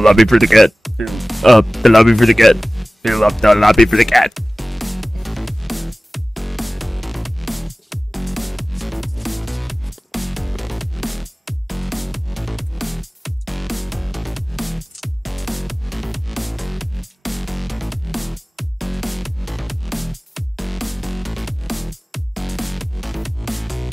Lobby for the cat. Up the lobby for the cat. Fill up the lobby for the cat.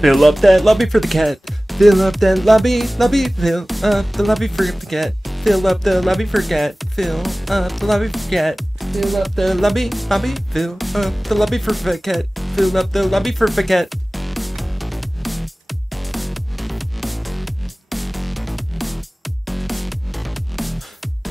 Fill up that lobby for the cat. Fill up that lobby, lobby, fill up the lobby for the cat. Fill up the lobby for cat. Fill up the lobby for cat. Fill up the lobby, lobby, fill up the lobby for the cat. Fill up the lobby for the cat.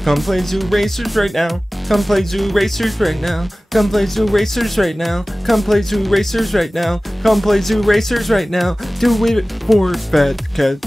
Come play Zoo Racers right now. Come play Zoo Racers right now. Come play Zoo Racers right now. Come play Zoo Racers right now. Come play Zoo Racers right now. Do it for Fat Cat.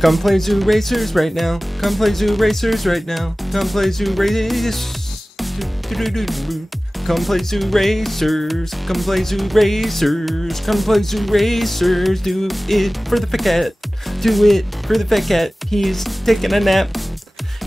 Come play Zoo Racers right now. Come play Zoo Racers right now. Come play Zoo Racers. Come play Zoo Racers. Come play Zoo Racers. Come play Zoo Racers. Do it for the fat cat. Do it for the fat cat. He's taking a nap.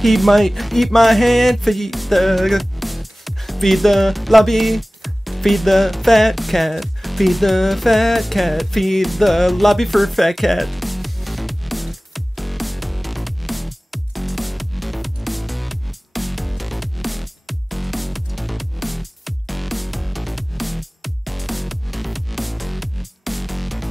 He might eat my hand. Feed the feed the lobby. Feed the fat cat. Feed the fat cat. Feed the lobby for fat cat.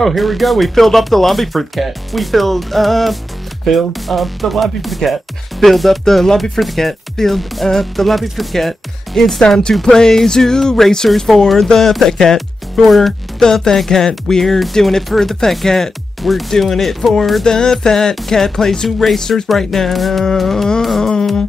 Oh, here we go. We filled up the lobby for the cat. We filled up, filled up the lobby for the cat. Filled up the lobby for the cat. Filled up the lobby for the cat. It's time to play Zoo Racers for the fat cat. For the fat cat. We're doing it for the fat cat. We're doing it for the fat cat. Play Zoo Racers right now.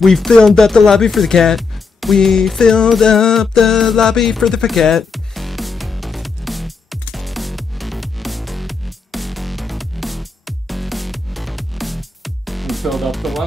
We filled up the lobby for the cat. We filled up the lobby for the fat cat.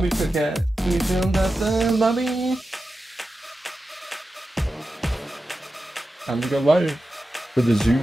For cat. We filled up the lobby. Time to go live for the zoo.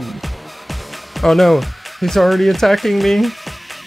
Oh no, he's already attacking me.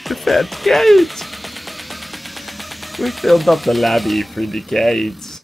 The fat cat. We filled up the lobby for the cats.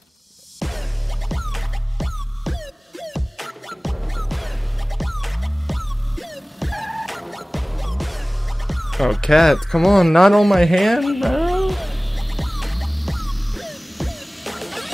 Oh, cat, come on, not on my hand.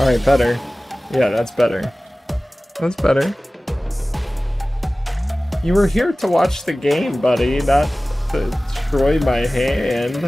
Alright, better. Yeah, that's better. That's better. You were here to watch the game, buddy, not to destroy my hand.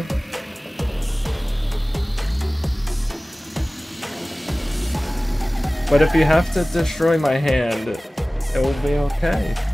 But if you have to destroy my hand, it will be okay.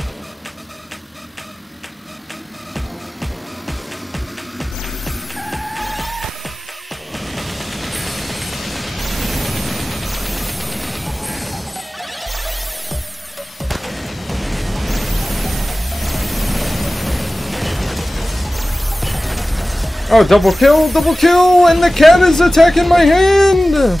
Oh, double kill, double kill, and the cat is attacking my hand!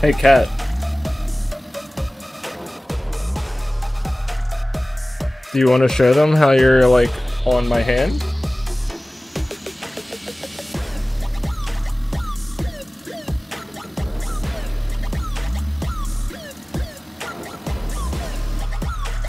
Hey, cat. Do you want to show them how you're, like, on my hand?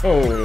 Oh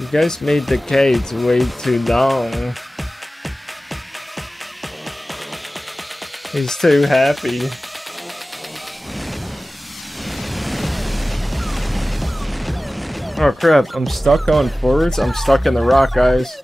You guys made the cage way too long. He's too happy. Oh crap, I'm stuck going forwards. I'm stuck in the rock, guys.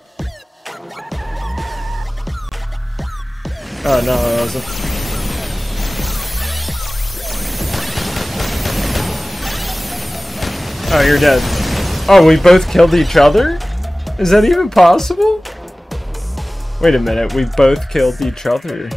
Oh no, that was a... Oh, you're dead. Oh, we both killed each other? Is that even possible? Wait a minute, we both killed each other.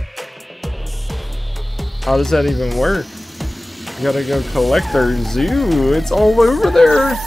How does that even work? We gotta go collect our zoo. It's all over there.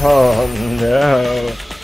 Oh no.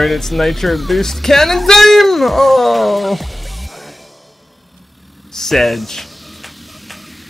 Alright, it's Nitro Boost Cannon time! Oh! Sedge.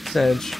Sedge.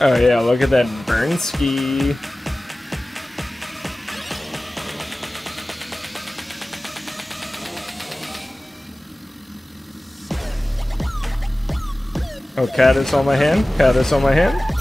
Oh yeah, look at that burn ski. Oh, cat is on my hand. Cat is on my hand.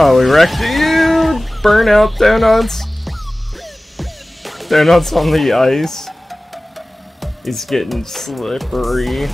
Oh, we wrecked you! Burnout donuts! Donuts on the ice. He's getting slippery.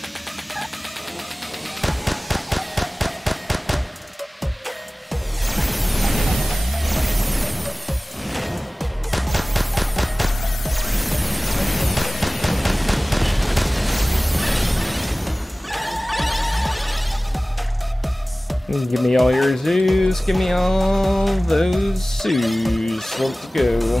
Give me all your zoos. Give me all those zoos. Let's go.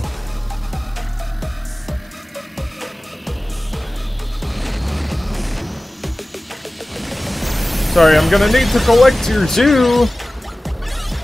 Sorry, I'm gonna need to collect your zoo.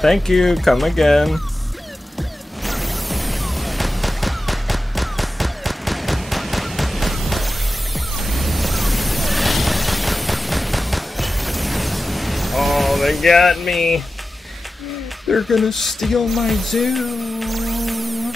Thank you. Come again. They got me. They're gonna steal my zoo.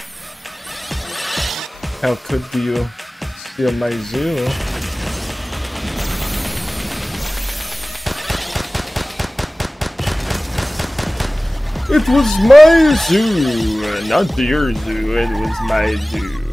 How could you steal my zoo? It was my zoo, not your zoo. It was my zoo.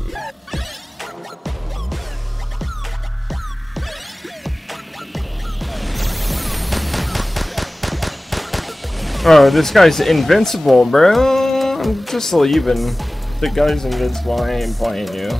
Oh, this guy's invincible, bro. I'm just leaving. The guy's invincible. I ain't playing you.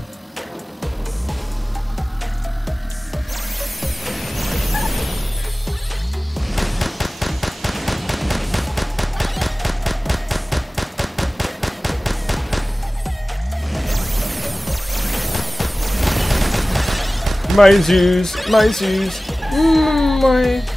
My zoos, my zoos, mm,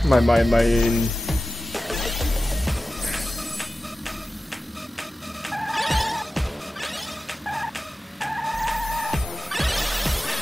my, my, my, my.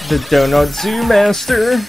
The Donut Zoo Master.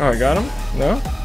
Oh, I got him? No?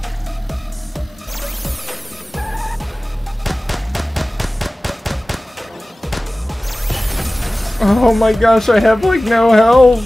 Oh my gosh, I have like no health.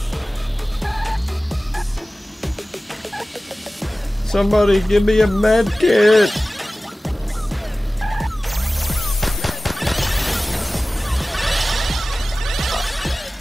Somebody give me a med kit.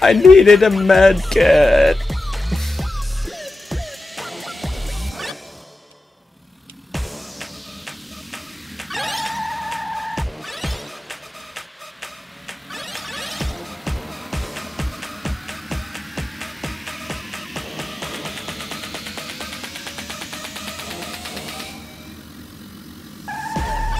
I needed a med kit.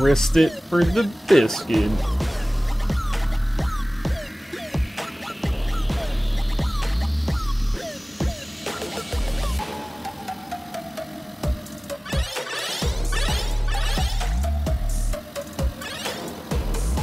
Risked it for the biscuit.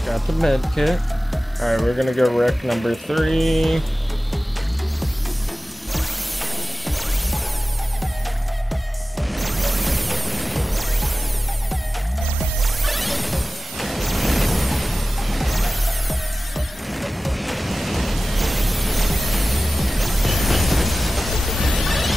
Got the med kit. Alright, we're gonna go wreck number three.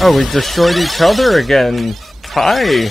Oh, we destroyed each other again. Hi.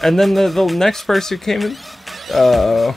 And then the, the next person came in. Uh,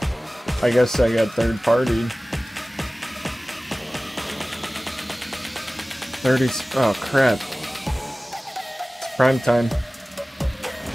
I guess I got third party. 30. Oh, crap. It's prime time.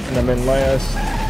And I'm in last.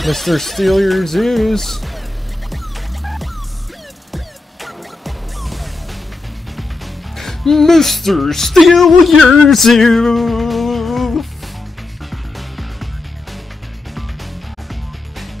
Mr. Steal Your Zoos. Mr. Steal Your Zoo.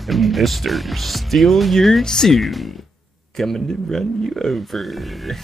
Mr. Steal Your Zoo. Coming to run you over.